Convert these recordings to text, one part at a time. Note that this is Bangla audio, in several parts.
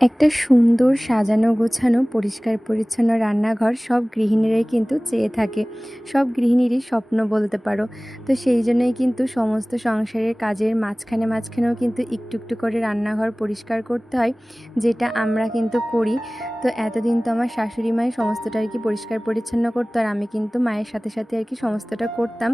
একটা সুন্দর সাজানো, গোছানো, পরিষ্কার, পরিচ্ছন্ন রান্নাঘর সব গৃহিণীরাই কিন্তু চেয়ে থাকে। সব গৃহিণীরই স্বপ্ন বলতে পারো। তো সেই জন্যই কিন্তু সমস্ত সংসারের কাজের মাঝখানে মাঝখানেও কিন্তু একটু একটু করে রান্নাঘর পরিষ্কার করতে হয়, যেটা আমরা কিন্তু করি। তো এতদিন তো আমার শাশুড়ি মায়ের সমস্তটা আর কি পরিষ্কার, পরিচ্ছন্ন করতো আর আমি কিন্তু মায়ের সাথে সাথে আর কি সমস্তটা করতাম।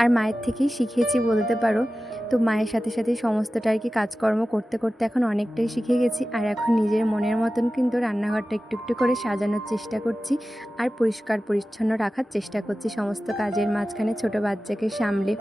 আর মায়ের থেকেই শিখেছি বলতে পারো। তো মায়ের সাথে সাথে সমস্তটা আর কি কাজকর্ম করতে করতে এখন অনেকটাই শিখে গেছি। আর এখন নিজের মনের মতন কিন্তু রান্নাঘরটা একটু একটু করে সাজানোর চেষ্টা করছি আর পরিষ্কার পরিচ্ছন্ন রাখার চেষ্টা করছি সমস্ত কাজের মাঝখানে ছোট বাচ্চাকে সামলে।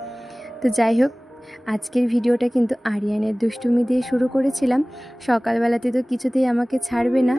তো যাই হোক, আজকের ভিডিওটা কিন্তু আরিয়ানের দুষ্টুমি দিয়ে শুরু করেছিলাম। সকালবেলাতে তো কিছুতেই আমাকে ছাড়বে না।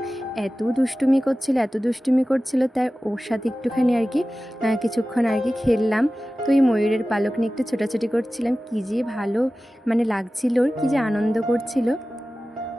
এত দুষ্টুমি করছিল, এত দুষ্টুমি করছিল, তাই ওর সাথে একটুখানি আর কি কিছুক্ষণ আর কি খেললাম। তো এই ময়ূরের পালক নিয়ে একটু ছোটাছুটি করছিলাম। কী যে ভালো মানে লাগছিল কী যে আনন্দ করছিল।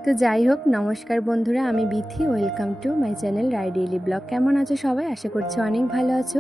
তো যাই হোক, নমস্কার বন্ধুরা, আমি Bithi, welcome to my channel Rai daily vlog. কেমন আছো সবাই? আশা করছি অনেক ভালো আছো।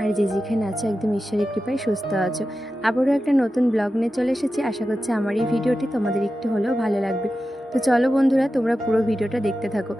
আর যে যেখানে আছো, একদম ঈশ্বরের কৃপায় সুস্থ আছো। আবারও একটা নতুন ব্লগ নিয়ে চলে এসেছি। আশা করছি আমার এই ভিডিওটি তোমাদের একটু হলেও ভালো লাগবে। তো চলো বন্ধুরা, তোমরা পুরো ভিডিওটা দেখতে থাকো।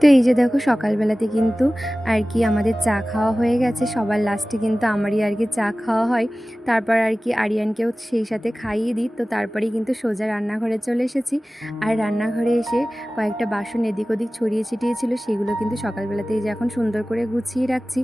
তো এই যে দেখো সকালবেলাতে কিন্তু আর কি আমাদের চা খাওয়া হয়ে গেছে। সবার লাস্টে কিন্তু আমারই আর কি চা খাওয়া হয়। তারপর আর কি আরিয়ানকেও সেই সাথে খাইয়ে দিই। তো তারপরেই কিন্তু সোজা রান্নাঘরে চলে এসেছি। আর রান্নাঘরে এসে কয়েকটা বাসন এদিক ওদিক ছড়িয়ে ছিটিয়ে ছিল, সেগুলো কিন্তু সকালবেলাতেই যে এখন সুন্দর করে গুছিয়ে রাখছি।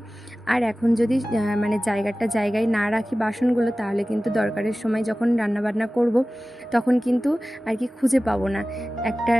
আর এখন যদি মানে জায়গাটা জায়গায় না রাখি বাসনগুলো, তাহলে কিন্তু দরকারের সময় যখন রান্নাবান্না করব, তখন কিন্তু আর কি খুঁজে পাবো না। একটা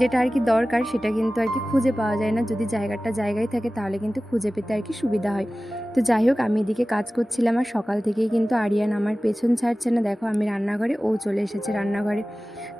যেটা আর কি দরকার, সেটা কিন্তু আর কি খুঁজে পাওয়া যায় না। যদি জায়গাটা জায়গায় থাকে তাহলে কিন্তু খুঁজে পেতে আর কি সুবিধা হয়। তো যাই হোক, আমি এদিকে কাজ করছিলাম আর সকাল থেকেই কিন্তু আরিয়ান আমার পেছন ছাড়ছে না। দেখো, আমি রান্নাঘরে, ও চলে এসেছে রান্নাঘরে।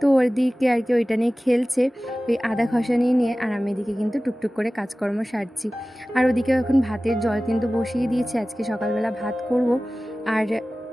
তো ওর দিকে আর কি ওইটা নিয়ে খেলছে, ওই আদা খসা নিয়ে নিয়ে আর আমি এদিকে কিন্তু টুকটুক করে কাজকর্ম সারছি। আর ওদিকে এখন ভাতের জল কিন্তু বসিয়ে দিয়েছে। আজকে সকালবেলা ভাত করব। আর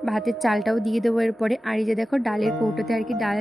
ভাতের চালটাও দিয়ে দেবো এরপরে। আর এই যে দেখো, ডালের কৌটোতে আর কি ডাল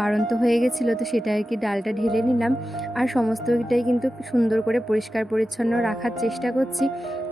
বাড়ন্ত হয়ে গেছিল, তো সেটা আর কি ডালটা ঢেলে নিলাম। আর সমস্তটাই কিন্তু সুন্দর করে পরিষ্কার পরিচ্ছন্ন রাখার চেষ্টা করছি।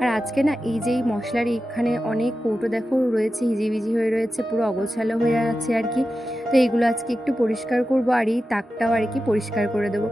আর আজকে না, এই যে এই মশলার এখানে অনেক কৌটো দেখো রয়েছে, হিজিবিজি হয়ে রয়েছে, পুরো অগোছালো হয়ে আছে আর কি। তো এইগুলো আজকে একটু পরিষ্কার করব আর এই তাকটাও আর কি পরিষ্কার করে দেবো।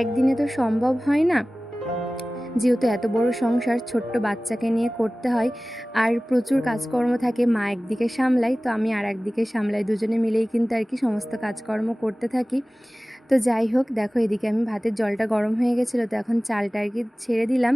একদিনে তো সম্ভব হয় না। যেহেতু এত বড় সংসার, ছোট্ট বাচ্চাকে নিয়ে করতে হয় আর প্রচুর কাজকর্ম থাকে, মা একদিকে সামলাই তো আমি আর একদিকে সামলাই দুজনে মিলেই কিন্তু আর কি সমস্ত কাজকর্ম করতে থাকি। তো যাই হোক, দেখো এদিকে আমি ভাতের জলটা গরম হয়ে গেছিল, তো এখন চালটা আর কি ছেড়ে দিলাম।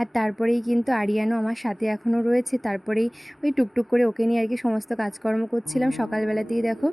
আর তারপরেই কিন্তু আরিয়ানও আমার সাথে এখনও রয়েছে। তারপরেই ওই টুকটুক করে ওকে নিয়ে আর কি সমস্ত কাজকর্ম করছিলাম। সকালবেলাতেই দেখো,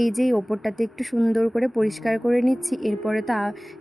এই যে ওপরটাতে একটু সুন্দর করে পরিষ্কার করে নিচ্ছি। এরপরে তো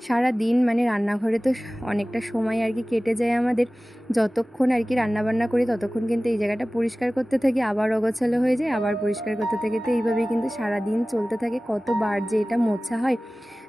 সারা দিন মানে রান্নাঘরে তো অনেকটা সময় আর কি কেটে যায় আমাদের। যতক্ষণ আর কি রান্নাবান্না করি ততক্ষণ কিন্তু এই জায়গাটা পরিষ্কার করতে থাকি। আবার অগোছালো হয়ে যায়, আবার পরিষ্কার করতে থাকি। তো এইভাবেই কিন্তু সারা দিন চলতে থাকে। কতবার যে এটা মোছা হয়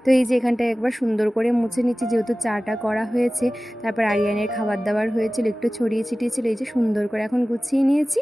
তো এই যে এখানটায় একবার সুন্দর করে মুছে নিচ্ছি, যেহেতু চাটা করা হয়েছে, তারপর আরিয়ানের খাবার দাবার হয়েছিল, একটু ছড়িয়ে ছিটিয়েছিল এই যে সুন্দর করে এখন গুছিয়ে নিয়েছি।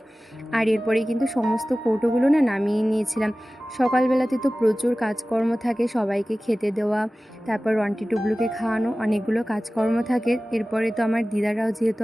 আর এরপরেই কিন্তু সমস্ত কৌটোগুলো না নামিয়ে নিয়েছিলাম। সকালবেলাতে তো প্রচুর কাজকর্ম থাকে, সবাইকে খেতে দেওয়া, তারপর রন্টি টুবলুকে খাওয়ানো, অনেকগুলো কাজকর্ম থাকে। এরপরে তো আমার দিদারাও যেহেতু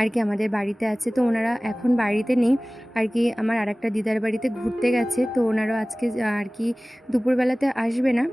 আর কি আমাদের বাড়িতে আছে, তো ওনারা এখন বাড়িতে নেই। আর কি আমার আরেকটা দিদার বাড়িতে ঘুরতে গেছে, তো ওনারাও আজকে আর কি দুপুরবেলাতে আসবে না।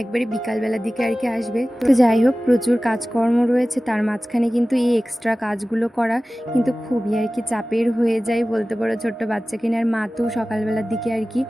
একবারে বিকালবেলার দিকে আর কি আসবে। তো যাই হোক, প্রচুর কাজকর্ম রয়েছে। তার মাঝখানে কিন্তু এই এক্সট্রা কাজগুলো করা কিন্তু খুবই আর কি চাপের হয়ে যায় বলতে পারো ছোট্ট বাচ্চাকে আর মা তো সকালবেলার দিকে আর কি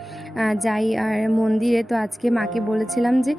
যাই। আর মন্দিরে তো আজকে মাকে বলেছিলাম যে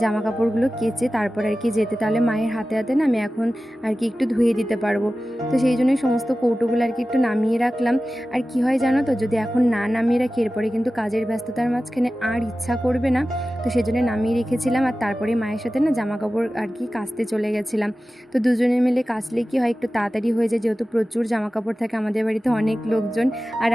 জামা কাপড়গুলো কেচে তারপর আর কি যেতে। তাহলে মায়ের হাতে হাতে না আমি এখন আর কি একটু ধুয়ে দিতে পারব। তো সেই জন্যই সমস্ত কৌটোগুলো আর কি একটু নামিয়ে রাখলাম। আর কি হয় জানো তো, যদি এখন না নামিয়ে রাখি, এরপরে কিন্তু কাজের ব্যস্ততার মাঝখানে আর ইচ্ছা করবে না। তো সেই জন্য নামিয়ে রেখেছিলাম আর তারপরে মায়ের সাথে না জামা কাপড় আর কি কাচতে চলে গেছিলাম। তো দুজনে মিলে কাচলে কি হয় একটু তাড়াতাড়ি হয়ে যায়, যেহেতু প্রচুর জামা কাপড় থাকে আমাদের বাড়িতে অনেক লোকজন আর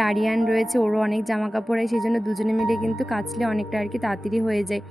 আরিয়ান রয়েছে, ওরও অনেক জামা কাপড় হয় সেই জন্য দুজনে মিলে কিন্তু কাচলে অনেকটা আর কি তাড়াতাড়ি হয়ে যায়।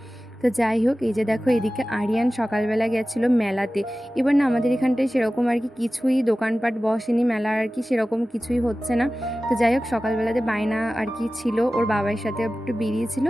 তো যাই হোক, এই যে দেখো এদিকে আরিয়ান সকালবেলা গেছিল মেলাতে। এবার না আমাদের এখানটায় সেরকম আর কি কিছুই দোকানপাট বসেনি, মেলা আর কি সেরকম কিছুই হচ্ছে না। তো যাই হোক, সকালবেলাতে বায়না আর কি ছিল, ওর বাবার সাথে একটু বেরিয়েছিল।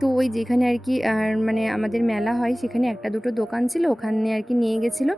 তো ওই যেখানে আর কি, আর মানে আমাদের মেলা হয়, সেখানে একটা দুটো দোকান ছিল, ওখানে আর কি নিয়ে গেছিল।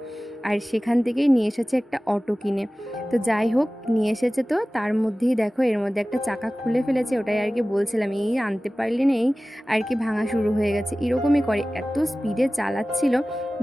আর সেখান থেকেই নিয়ে এসেছে একটা অটো কিনে। তো যাই হোক, নিয়ে এসেছে তো, তার মধ্যেই দেখো এর মধ্যে একটা চাকা খুলে ফেলেছে, ওটাই আর কি বলছিলাম, এই আনতে পারলি না এই আর কি ভাঙা শুরু হয়ে গেছে। এরকমই করে, এত স্পিডে চালাচ্ছিল,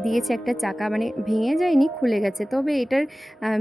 দিয়েছে একটা চাকা মানে ভেঙে যায়নি, খুলে গেছে। তবে এটার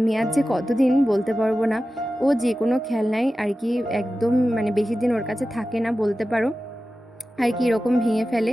মেয়াদ যে কতদিন বলতে পারব না, ও যে কোনো খেলনাই আর কি একদম মানে বেশি দিন ওর কাছে থাকে না বলতে পারো। আর কি এরকম ভেঙে ফেলে।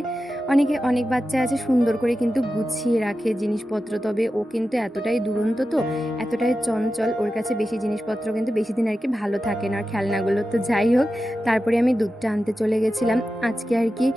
অনেকে, অনেক বাচ্চা আছে সুন্দর করে কিন্তু গুছিয়ে রাখে জিনিসপত্র, তবে ও কিন্তু এতটাই দুরন্ত তো, এতটাই চঞ্চল, ওর কাছে বেশি জিনিসপত্র কিন্তু বেশি দিন আর কি ভালো থাকে না। আর খেলনাগুলো তো যাই হোক, তারপরে আমি দুধটা আনতে চলে গেছিলাম। আজকে আর কি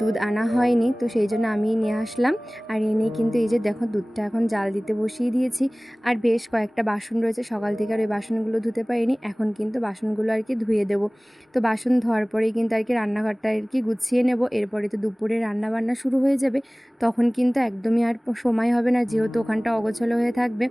দুধ আনা হয়নি, তো সেই জন্য আমি নিয়ে আসলাম। আর এনে কিন্তু এই যে দেখো দুধটা এখন জাল দিতে বসিয়ে দিয়েছি। আর বেশ কয়েকটা বাসন রয়েছে, সকাল থেকে আর ওই বাসনগুলো ধুতে পারিনি, এখন কিন্তু বাসনগুলো আর কি ধুয়ে দেবো। তো বাসন ধোয়ার পরেই কিন্তু আর কি রান্নাঘরটা আর কি গুছিয়ে নেব, এরপরে তো দুপুরে রান্না বান্না শুরু হয়ে যাবে। তখন কিন্তু একদমই আর সময় হবে না, যেহেতু ওখানটা অগোছলো হয়ে থাকবে।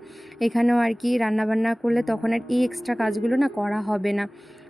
এখানেও আর কি রান্না বান্না করলে তখন আর এই এক্সট্রা কাজগুলো না করা হবে না।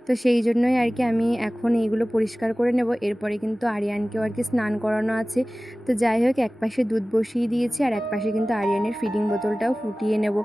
তো সেই জন্যই আর কি আমি এখন এইগুলো পরিষ্কার করে নেব। এরপরে কিন্তু আরিয়ানকেও আর কি স্নান করানো আছে। তো যাই হোক এক পাশে দুধ বসিয়ে দিয়েছি আর এক পাশে কিন্তু আরিয়ানের ফিডিং বোতলটাও ফুটিয়ে নেব।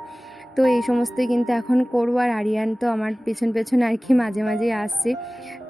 তো এই সমস্তই কিন্তু এখন করব আর আরিয়ান তো আমার পেছন পেছন আর কি মাঝে মাঝেই আসছে।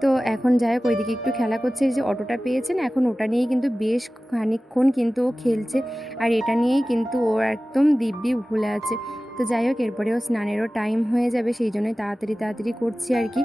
তো এখন যাই হোক, ওইদিকে একটু খেলা করছে যে অটোটা পেয়েছে না, এখন ওটা নিয়েই কিন্তু বেশ খানিকক্ষণ কিন্তু ও খেলছে আর এটা নিয়েই কিন্তু ও একদম দিব্যি ভুলে আছে। তো যাই হোক এরপরেও স্নানেরও টাইম হয়ে যাবে, সেই জন্যই তাড়াতাড়ি তাড়াতাড়ি করছি আর কি।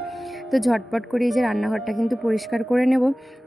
তো ঝটপট করে এই যে রান্নাঘরটা কিন্তু পরিষ্কার করে নেব,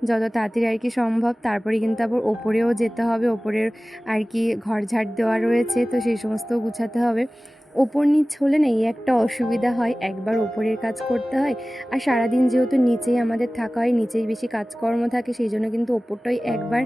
যত তাড়াতাড়ি আর কি সম্ভব। তারপরে কিন্তু আবার ওপরেও যেতে হবে, ওপরের আর কি ঘর ঝাড় দেওয়া রয়েছে, তো সেই সমস্ত গুছাতে হবে। ওপর নিচ হলে না এই একটা অসুবিধা হয়, একবার ওপরের কাজ করতে হয়। আর সারাদিন যেহেতু নিচেই আমাদের থাকা হয়, নিচেই বেশি কাজকর্ম থাকে, সেই জন্য কিন্তু ওপরটাই একবার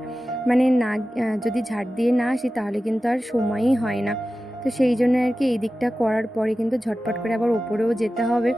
মানে না যদি ঝাড় দিয়ে না আসি তাহলে কিন্তু আর সময়ই হয় না। তো সেই জন্য আর কি এই দিকটা করার পরে কিন্তু ঝটপট করে আবার ওপরেও যেতে হবে।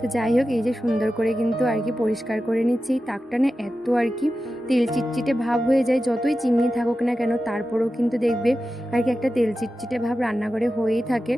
তো যাই হোক, এই যে সুন্দর করে কিন্তু আর কি পরিষ্কার করে নিচ্ছি। তাকটা না এত আর কি তেল চিটচিটে ভাব হয়ে যায়, যতই চিমনি থাকুক না কেন, তারপরেও কিন্তু দেখবে আর কি একটা তেল চিটচিটে ভাব রান্নাঘরে হয়েই থাকে।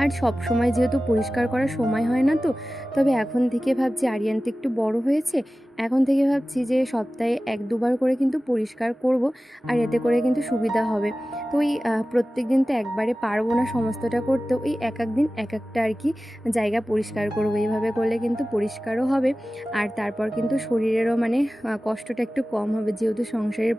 আর সব সময় যেহেতু পরিষ্কার করার সময় হয় না তো, তবে এখন থেকে ভাবছি আরিয়ান তো একটু বড় হয়েছে। এখন থেকে ভাবছি যে সপ্তাহে এক দুবার করে কিন্তু পরিষ্কার করব আর এতে করে কিন্তু সুবিধা হবে। তো ওই প্রত্যেক দিন তো একবারে পারব না সমস্তটা করতে, ওই এক এক দিন এক একটা আর কি জায়গা পরিষ্কার করব। এইভাবে করলে কিন্তু পরিষ্কারও হবে আর তারপর কিন্তু শরীরেরও মানে কষ্টটা একটু কম হবে। যেহেতু সংসারের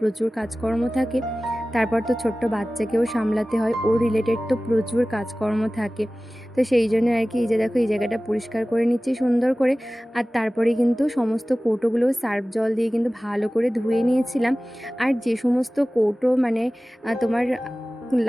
প্রচুর কাজকর্ম থাকে, তারপর তো ছোট্ট বাচ্চাকেও সামলাতে হয়। ও রিলেটেড তো প্রচুর কাজকর্ম থাকে। তো সেই জন্য আর কি এই যে দেখো এই জায়গাটা পরিষ্কার করে নিচ্ছি, সুন্দর করে। আর তারপরে কিন্তু সমস্ত কৌটোগুলো সার্ফ জল দিয়ে কিন্তু ভালো করে ধুয়ে নিয়েছিলাম। আর যে সমস্ত কৌটো মানে তোমার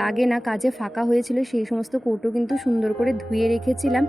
লাগে না, কাজে ফাঁকা হয়েছিল, সেই সমস্ত কৌটো কিন্তু সুন্দর করে ধুয়ে রেখেছিলাম।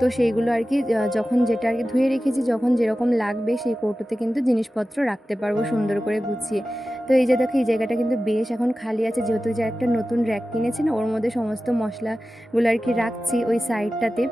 তো সেইগুলো আর কি যখন যেটা আর কি ধুয়ে রেখেছি, যখন যেরকম লাগবে সেই কৌটোতে কিন্তু জিনিসপত্র রাখতে পারব সুন্দর করে গুছিয়ে। তো এই যে দেখো, এই জায়গাটা কিন্তু বেশ এখন খালি আছে, যেহেতু যে একটা নতুন র্যাক কিনেছি না, ওর মধ্যে সমস্ত মশলাগুলো আর কি রাখছি ওই সাইডটাতে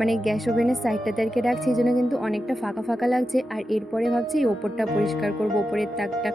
মানে গ্যাস ওভেনের সাইডটাতে আর কি রাখছি, এই জন্য কিন্তু অনেকটা ফাঁকা ফাঁকা লাগছে। আর এরপরে ভাবছি এই ওপরটা পরিষ্কার করব, ওপরের তাকটা।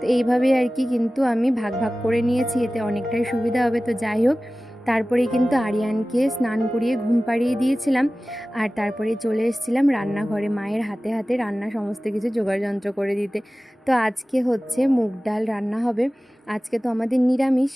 তো এইভাবে আর কি কিন্তু আমি ভাগ ভাগ করে নিয়েছি, এতে অনেকটাই সুবিধা হবে, তো যাই হোক। তারপরেই কিন্তু আরিয়ানকে স্নান করিয়ে ঘুম পাড়িয়ে দিয়েছিলাম। আর তারপরে চলে এসেছিলাম রান্নাঘরে মায়ের হাতে হাতে রান্না সমস্ত কিছু জোগাড় যন্ত্র করে দিতে। তো আজকে হচ্ছে মুগ ডাল রান্না হবে। আজকে তো আমাদের নিরামিষ।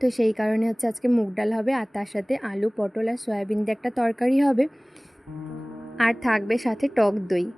তো সেই কারণে হচ্ছে আজকে মুগ ডাল হবে আর তার সাথে আলু, পটল আর সয়াবিন দিয়ে একটা তরকারি হবে। আর থাকবে সাথে টক দই।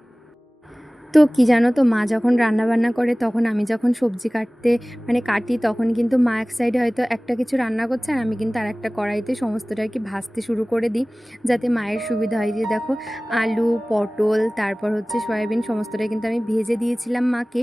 তো কি জানো তো, মা যখন রান্না বান্না করে, তখন আমি যখন সবজি কাটতে মানে কাটি, তখন কিন্তু মা এক সাইডে হয়তো একটা কিছু রান্না করছে, আর আমি কিন্তু আর একটা কড়াইতে সমস্তটা আর কি ভাজতে শুরু করে দিই, যাতে মায়ের সুবিধা হয়। যে দেখো, আলু, পটল, তারপর হচ্ছে সয়াবিন, সমস্তটাই কিন্তু আমি ভেজে দিয়েছিলাম মাকে।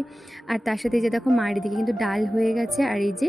আর তার সাথে যে দেখো, মায়ের দিকে কিন্তু ডাল হয়ে গেছে, আর এই যে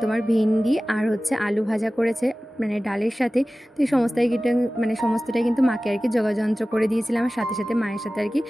তোমার ভেন্ডি আর হচ্ছে আলু ভাজা করেছে। মানে ডালের সাথে, তো এই সমস্তটাই কিন্তু মানে সমস্তটাই কিন্তু মাকে আর কি যোগাযন্ত্র করে দিয়েছিলাম। সাথে সাথে মায়ের সাথে আর কি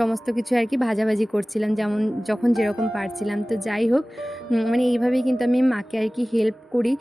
সমস্ত কিছু আর কি ভাজাভাজি করছিলাম, যেমন যখন যেরকম পারছিলাম। তো যাই হোক মানে এইভাবেই কিন্তু আমি মাকে আর কি হেল্প করি।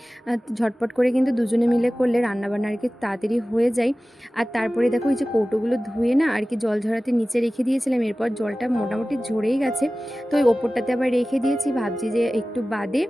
ঝটপট করে কিন্তু দুজনে মিলে করলে রান্নাবান্না আর কি তাড়াতাড়ি হয়ে যায়। আর তারপরে দেখো ওই যে কৌটোগুলো ধুয়ে না আর কি জল ঝরাতে নিচে রেখে দিয়েছিলাম, এরপর জলটা মোটামুটি ঝরেই গেছে। তো ওই ওপরটাতে আবার রেখে দিয়েছি, ভাবছি যে একটু বাদে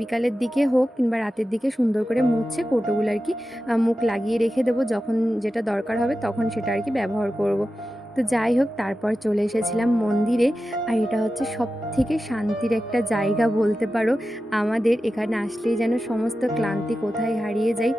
বিকালের দিকে হোক কিংবা রাতের দিকে সুন্দর করে মুছে কৌটোগুলো আর কি মুখ লাগিয়ে রেখে দেবো, যখন যেটা দরকার হবে তখন সেটা আর কি ব্যবহার করব। তো যাই হোক, তারপর চলে এসেছিলাম মন্দিরে, আর এটা হচ্ছে সব থেকে শান্তির একটা জায়গা বলতে পারো। আমাদের এখানে আসলেই যেন সমস্ত ক্লান্তি কোথায় হারিয়ে যায়।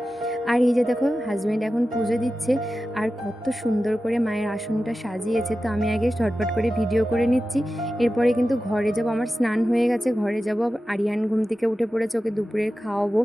আর এই যে দেখো হাজব্যান্ড এখন পুজো দিচ্ছে, আর কত সুন্দর করে মায়ের আসনটা সাজিয়েছে। তো আমি আগে ঝটপট করে ভিডিও করে নিচ্ছি। এরপরে কিন্তু ঘরে যাব, আমার স্নান হয়ে গেছে, ঘরে যাব, আরিয়ান ঘুম থেকে উঠে পড়েছে, ওকে দুপুরের খাওয়াবো।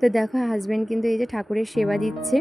তো দেখো হাজব্যান্ড কিন্তু এই যে ঠাকুরের সেবা দিচ্ছে।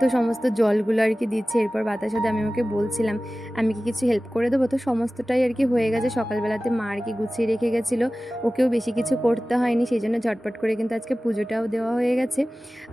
তো সমস্ত জলগুলো আর কি দিচ্ছে, এরপর বাতাসাতে আমি ওকে বলছিলাম, আমি কি কিছু হেল্প করে দেবো? তো সমস্তটাই আর কি হয়ে গেছে। সকালবেলাতে মা আর কি গুছিয়ে রেখে গেছিল, ওকেও বেশি কিছু করতে হয়নি, সেই জন্য ঝটপট করে কিন্তু আজকে পুজোটাও দেওয়া হয়ে গেছে।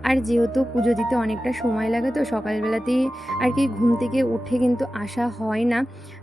আর যেহেতু পুজো দিতে অনেকটা সময় লাগে, তো সকালবেলাতেই আর কি ঘুম থেকে উঠে কিন্তু আসা হয় না।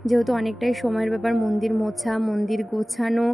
যেহেতু অনেকটাই সময়ের ব্যাপার, মন্দির মোছা, মন্দির গোছানো,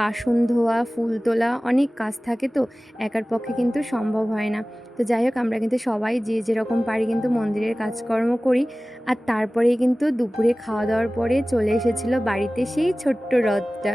বাসন ধোয়া, ফুল তোলা অনেক কাজ থাকে, তো একার পক্ষে কিন্তু সম্ভব হয় না। তো যাই হোক, আমরা কিন্তু সবাই যে যেরকম পারি কিন্তু মন্দিরের কাজকর্ম করি। আর তারপরেই কিন্তু দুপুরে খাওয়া দাওয়ার পরে চলে এসেছিল বাড়িতে সেই ছোট্ট রথটা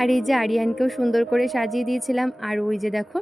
আর এই যে আরিয়ানকেও সুন্দর করে সাজিয়ে দিয়েছিলাম। আর ওই যে দেখো,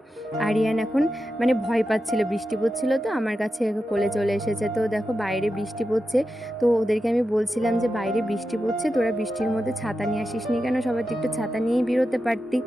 আরিয়ান এখন মানে ভয় পাচ্ছিল, বৃষ্টি পড়ছিল তো আমার কাছে কোলে চলে এসেছে। তো দেখো বাইরে বৃষ্টি পড়ছে। তো ওদেরকে আমি বলছিলাম যে, বাইরে বৃষ্টি পড়ছে, তোরা বৃষ্টির মধ্যে ছাতা নিয়ে আসিস নি কেন? সবাই তো একটু ছাতা নিয়েই বেরোতে পারতি।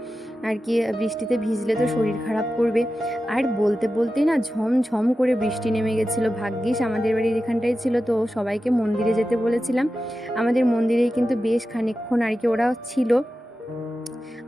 আর কি, বৃষ্টিতে ভিজলে তো শরীর খারাপ করবে। আর বলতে বলতেই না, ঝমঝম করে বৃষ্টি নেমে গেছিল ভাগ্যিস আমাদের বাড়ির এখানটাই ছিল, তো সবাইকে মন্দিরে যেতে বলেছিলাম। আমাদের মন্দিরেই কিন্তু বেশ খানিক্ষণ আর কি ওরা ছিল।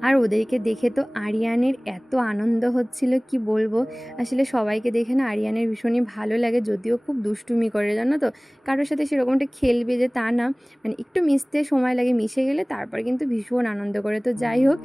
আর ওদেরকে দেখে তো আরিয়ানের এত আনন্দ হচ্ছিল, কি বলব? আসলে সবাইকে দেখে না আরিয়ানের ভীষণই ভালো লাগে, যদিও খুব দুষ্টুমি করে, জানো তো? কারোর সাথে সেরকমটা খেলবে যে তা না মানে একটু মিশতে সময় লাগে, মিশে গেলে তারপর কিন্তু ভীষণ আনন্দ করে। তো যাই হোক,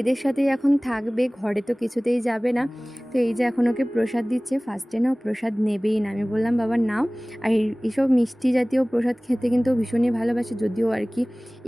এদের সাথেই এখন থাকবে, ঘরে তো কিছুতেই যাবে না। তো এই যে এখন ওকে প্রসাদ দিচ্ছে ফার্স্টে না প্রসাদ নেবেই না। আমি বললাম, বাবা, নাও। আর এইসব মিষ্টি জাতীয় প্রসাদ খেতে কিন্তু ভীষণই ভালোবাসে, যদিও আর কি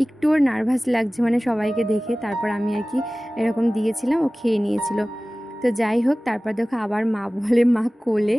একটু ওর নার্ভাস লাগছে মানে সবাইকে দেখে। তারপর আমি আর কি এরকম দিয়েছিলাম, ও খেয়ে নিয়েছিল। তো যাই হোক, তারপর দেখো আবার মা বলে, মা কোলে।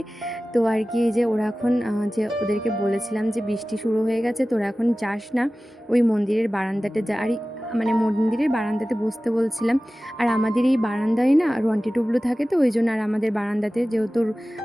তো আর কি যে ওরা এখন যে ওদেরকে বলেছিলাম যে বৃষ্টি শুরু হয়ে গেছে তোরা এখন যাস না। ওই মন্দিরের বারান্দাতে যা, আর মানে মন্দিরের বারান্দাতে বসতে বলছিলাম। আর আমাদের এই বারান্দায় না রন্টি টুবলু থাকে তো, ওই জন্য আর আমাদের বারান্দাতে যেহেতু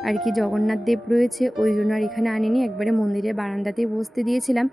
আর কি জগন্নাথ দেব রয়েছে, ওই জন্য আর এখানে আনিনি। একবারে মন্দিরের বারান্দাতেই বসতে দিয়েছিলাম।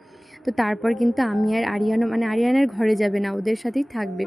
তো তারপর কিন্তু আমি আর আরিয়ানও মানে আরিয়ানের ঘরে যাবে না, ওদের সাথেই থাকবে।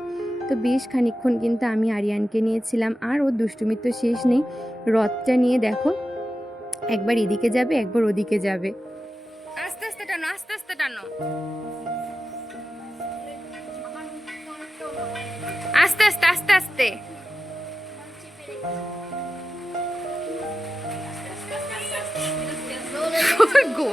তো বেশ খানিকক্ষণ কিন্তু আমি আরিয়ানকে নিয়েছিলাম, আর ওর দুষ্টুমির তো শেষ নেই। রথটা নিয়ে দেখো, একবার এদিকে যাবে, একবার ওদিকে যাবে। আস্তে আস্তে টানো, আস্তে আস্তে টানো। আস্তে আস্তে আস্তে আস্তে।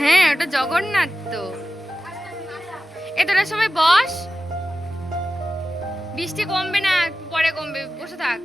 হ্যাঁ ওটা জগন্নাথ তো। এতটার সময় বস। বৃষ্টি কমবে না, পরে কমবে, বসে থাক।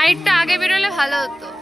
আইটটা আগে বেরোলে ভালো হতো।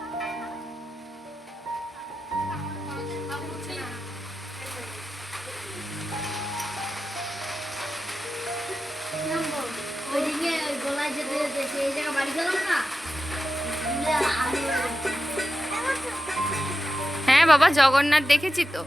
বাবা জগন্নাথ দেখেছি তো।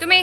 তুমি?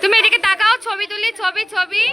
তুমি এদিকে তাকাও, ছবি তুলি, ছবি ছবি।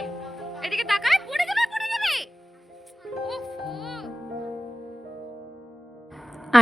এদিকে তাকাও পড়ে যাবে পড়ে যাবে।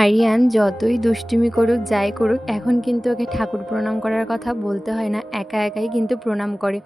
আরিয়ান, যতই দুষ্টিমি করুক, যাই করুক, এখন কিন্তু ওকে ঠাকুর প্রণাম করার কথা বলতে হয় না, একা একাই কিন্তু প্রণাম করে।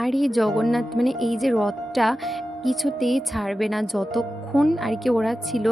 আর এই জগন্নাথ মানে এই যে রথটা কিছুতেই ছাড়বে না। যতক্ষণ আর কি ওরা ছিল,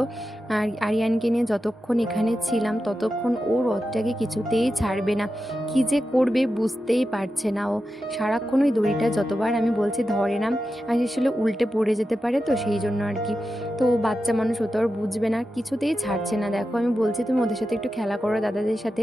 আর আরিয়ানকে নিয়ে যতক্ষণ এখানে ছিলাম, ততক্ষণ ও রথটাকে কিছুতেই ছাড়বে না। কি যে করবে বুঝতেই পারছে না ও। সারাক্ষণ ওই দড়িটা যতবার আমি বলছি ধরে না, আর আসলে উল্টে পড়ে যেতে পারে তো সেই জন্য আর কি। তো বাচ্চা মানুষ ও তো আর বুঝবে না, কিছুতেই ছাড়ছে না। দেখো, আমি বলছি তুমি ওদের সাথে একটু খেলা করো দাদাদের সাথে,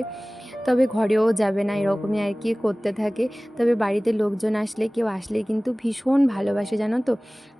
তবে ঘরেও যাবে না, এরকমই আর কি করতে থাকে। তবে বাড়িতে লোকজন আসলে, কেউ আসলে কিন্তু ভীষণ ভালোবাসে, জানো তো?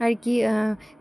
আর কি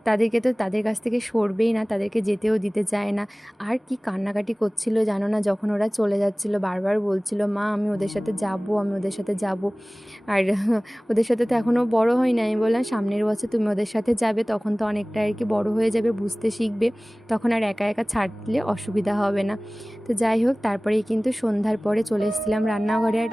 তাদেরকে তো তাদের কাছ থেকে সরবেই না, তাদেরকে যেতেও দিতে চায় না। আর কি কান্নাকাটি করছিল জানো না, যখন ওরা চলে যাচ্ছিল, বারবার বলছিল, মা, আমি ওদের সাথে যাব, আমি ওদের সাথে যাব। আর ওদের সাথে তো এখনও বড় হয় না আমি বললাম, সামনের বছর তুমি ওদের সাথে যাবে, তখন তো অনেকটা আর কি বড় হয়ে যাবে, বুঝতে শিখবে। তখন আর একা একা ছাড়লে অসুবিধা হবে না। তো যাই হোক, তারপরেই কিন্তু সন্ধ্যার পরে চলে এসেছিলাম রান্নাঘরে। আর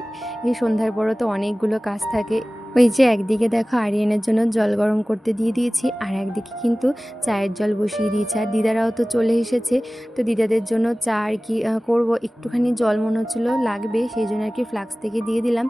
এই সন্ধ্যার পরও তো অনেকগুলো কাজ থাকে। ওই যে একদিকে দেখো আরিয়ানের জন্য জল গরম করতে দিয়ে দিয়েছি, আর একদিকে কিন্তু চায়ের জল বসিয়ে দিয়েছি। আর দিদারাও তো চলে এসেছে, তো দিদাদের জন্য চা আর কি করব। একটুখানি জল মনে হচ্ছিল লাগবে, সেই জন্য আর কি ফ্লাক্স থেকে দিয়ে দিলাম।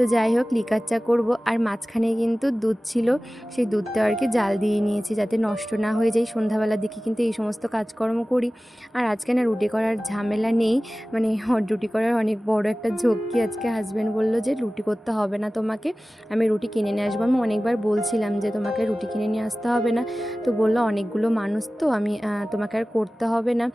তো যাই হোক, লিকার চা করব। আর মাঝখানে কিন্তু দুধ ছিল, সেই দুধটা আর কি জাল দিয়ে নিয়েছি যাতে নষ্ট না হয়ে যায়। সন্ধ্যাবেলার দিকে কিন্তু এই সমস্ত কাজকর্ম করি। আর আজকে না রুটি করার ঝামেলা নেই। মানে রুটি করার অনেক বড় একটা ঝক্কি আজকে হাজব্যান্ড বলল যে, রুটি করতে হবে না তোমাকে। আমি রুটি কিনে নিয়ে আসব। আমি অনেকবার বলছিলাম যে, তোমাকে রুটি কিনে নিয়ে আসতে হবে না। তো বলল, অনেকগুলো মানুষ তো, আমি তোমাকে আর করতে হবে না।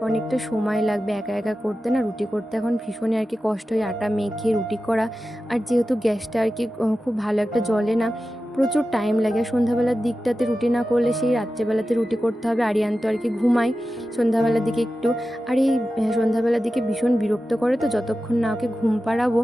অনেকটা সময় লাগবে একা একা করতে। না, রুটি করতে এখন ভীষণই আর কি কষ্ট হয়। আটা মেখে রুটি করা। আর যেহেতু গ্যাসটা আর কি খুব ভালো একটা জ্বলে না প্রচুর টাইম লাগে। সন্ধ্যাবেলার দিকটাতে রুটি না করলে সেই রাত্রেবেলাতে রুটি করতে হবে। আরিয়ান তো আর কি ঘুমাই সন্ধ্যাবেলার দিকে একটু, আর এই সন্ধ্যাবেলার দিকে ভীষণ বিরক্ত করে তো, যতক্ষণ না ওকে ঘুম পাড়াবো,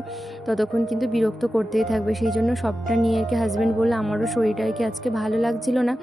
ততক্ষণ কিন্তু বিরক্ত করতেই থাকবে। সেই জন্য সবটা নিয়ে আর কি হাজব্যান্ড বলল, আমারও শরীরটা আর কি আজকে ভালো লাগছিল না।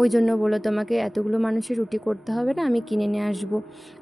ওই জন্য বলল, তোমাকে এতগুলো মানুষের রুটি করতে হবে না, আমি কিনে নিয়ে আসব।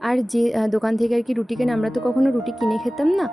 আর যে দোকান থেকে আর কি রুটি কেনে, আমরা তো কখনো রুটি কিনে খেতাম না।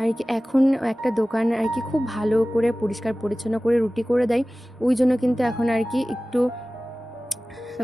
আর কি এখন একটা দোকান আর কি খুব ভালো করে, পরিষ্কার পরিচ্ছন্ন করে রুটি করে দেয়। ওই জন্য কিন্তু এখন আর কি একটু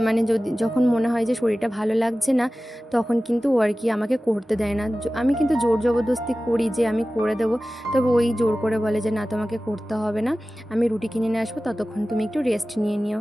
মানে যদি, যখন মনে হয় যে শরীরটা ভালো লাগছে না, তখন কিন্তু ও আর কি আমাকে করতে দেয় না। আমি কিন্তু জোর জবরদস্তি করি যে আমি করে দেবো, তবে ওই জোর করে বলে যে না, তোমাকে করতে হবে না, আমি রুটি কিনে নিয়ে আসব, ততক্ষণ তুমি একটু রেস্ট নিয়ে নিও।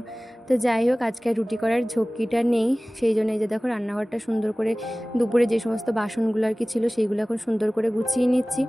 তো যাই হোক, আজকে রুটি করার ঝক্কিটা নেই। সেই জন্য এই যে দেখো, রান্নাঘরটা সুন্দর করে দুপুরে যে সমস্ত বাসনগুলো আর কি ছিল, সেইগুলো এখন সুন্দর করে গুছিয়ে নিচ্ছি।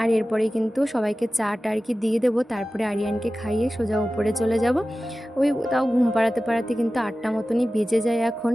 আর এরপরে কিন্তু সবাইকে চাটা আর কি দিয়ে দেবো। তারপরে আরিয়ানকে খাইয়ে সোজা উপরে চলে যাব। ওই তাও ঘুম পাড়াতে পাড়াতে কিন্তু আটটা মতনই বেজে যায় এখন।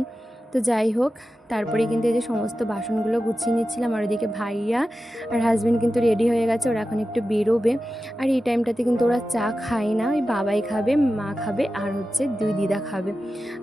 তো যাই হোক তারপরে কিন্তু এই যে সমস্ত বাসনগুলো গুছিয়ে নিচ্ছিলাম, আর ওদিকে ভাইয়া আর হাজব্যান্ড কিন্তু রেডি হয়ে গেছে, ওরা এখন একটু বেরোবে। আর এই টাইমটাতে কিন্তু ওরা চা খায় না, ওই বাবাই খাবে, মা খাবে, আর হচ্ছে দুই দিদা খাবে।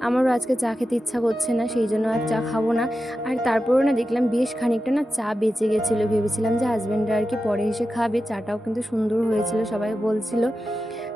আমারও আজকে চা খেতে ইচ্ছা করছে না, সেই জন্য আর চা খাব না। আর তারপরেও না দেখলাম বেশ খানিকটা না চা বেঁচে গেছিল, ভেবেছিলাম যে হাজব্যান্ডরা আর কি পরে এসে খাবে। চাটাও কিন্তু সুন্দর হয়েছিল, সবাই বলছিল।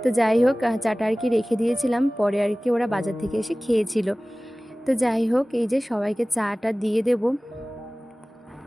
তো যাই হোক চাটা আর কি রেখে দিয়েছিলাম, পরে আর কি ওরা বাজার থেকে এসে খেয়েছিল। তো যাই হোক, এই যে সবাইকে চাটা দিয়ে দেব।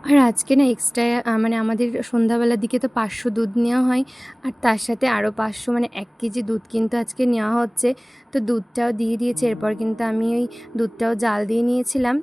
আর আজকে না এক্সট্রা মানে আমাদের সন্ধ্যাবেলার দিকে তো পাঁচশো দুধ নেওয়া হয়, আর তার সাথে আরও পাঁচশো মানে এক কেজি দুধ কিন্তু আজকে নেওয়া হচ্ছে। তো দুধটাও দিয়ে দিয়েছে, এরপর কিন্তু আমি ওই দুধটাও জাল দিয়ে নিয়েছিলাম।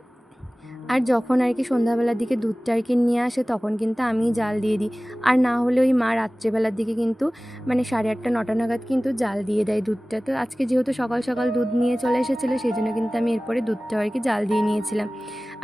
আর যখন আর কি সন্ধ্যাবেলার দিকে দুধটা আর কি নিয়ে আসে, তখন কিন্তু আমি জাল দিয়ে দিই। আর না হলে ওই মা রাত্রেবেলার দিকে কিন্তু মানে সাড়ে আটটা, নটা নাগাদ কিন্তু জাল দিয়ে দেয় দুধটা। তো আজকে যেহেতু সকাল সকাল দুধ নিয়ে চলে এসেছিল, সেই জন্য কিন্তু আমি এরপরে দুধটা আর কি জাল দিয়ে নিয়েছিলাম।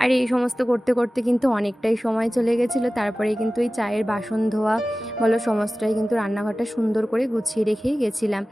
আর এই সমস্ত করতে করতে কিন্তু অনেকটাই সময় চলে গেছিল। তারপরে কিন্তু ওই চায়ের বাসন ধোয়া বলো, সমস্তটাই কিন্তু রান্নাঘরটা সুন্দর করে গুছিয়ে রেখেই গেছিলাম।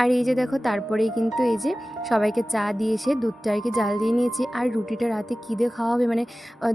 আর এই যে দেখো, তারপরেই কিন্তু এই যে সবাইকে চা দিয়ে এসে দুধটা আর কি জাল দিয়ে নিয়েছি। আর রুটিটা রাতে কী দিয়ে খাওয়া হবে মানে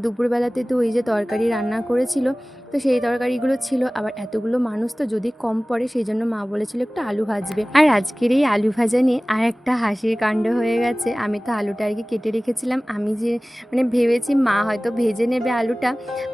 দুপুরবেলাতে তো এই যে তরকারি রান্না করেছিল তো সেই তরকারিগুলো ছিল। আবার এতগুলো মানুষ তো যদি কম পড়ে, সেই জন্য মা বলেছিল একটু আলু ভাজবে। আর আজকের এই আলু ভাজা নিয়ে আর একটা হাসির কাণ্ড হয়ে গেছে। আমি তো আলুটা আর কি কেটে রেখেছিলাম। আমি যে মানে ভেবেছি মা হয়তো ভেজে নেবে আলুটা।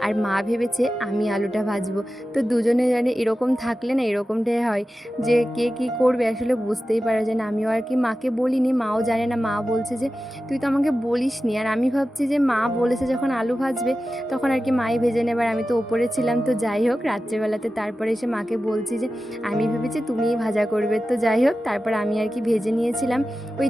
আর মা ভেবেছে আমি আলুটা ভাজবো। তো দুজনে জানে এরকম থাকলে না এরকমটাই হয় যে কে কী করবে আসলে বুঝতেই পারা যায় না। আমিও আর কি মাকে বলিনি, মাও জানে না। মা বলছে যে, তুই তো আমাকে বলিসনি। আর আমি ভাবছি যে মা বলেছে যখন আলু ভাজবে, তখন আর কি মাই ভেজে নেবার আমি তো ওপরে ছিলাম তো যাই হোক, রাত্রেবেলাতে তারপরে এসে মাকে বলছি যে, আমি ভেবেছি তুমিই ভাজা করবে। তো যাই হোক, তারপর আমি আর কি ভেজে নিয়েছিলাম। ওই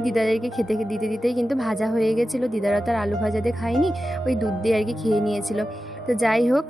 দিদাদেরকে খেতে দিতে দিতেই কিন্তু ভাজা হয়ে গেছিল। দিদারা তো আর আলু ভাজাতে খায়নি, ওই দুধ দিয়ে আর কি খেয়ে নিয়েছিল। তো যাই হোক,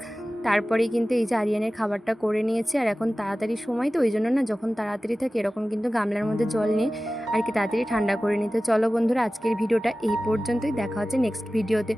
তারপরেই কিন্তু এই যে আরিয়ানের খাবারটা করে নিয়েছে। আর এখন তাড়াতাড়ি সময় তো, ওই জন্য না যখন তাড়াতাড়ি থাকে এরকম কিন্তু গামলার মধ্যে জল নিয়ে আর কি তাড়াতাড়ি ঠান্ডা করে নিতে। চলো বন্ধুরা, আজকের ভিডিওটা এই পর্যন্তই। দেখা হচ্ছে নেক্সট ভিডিওতে।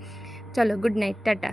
চলো, গুড নাইট, টাটা।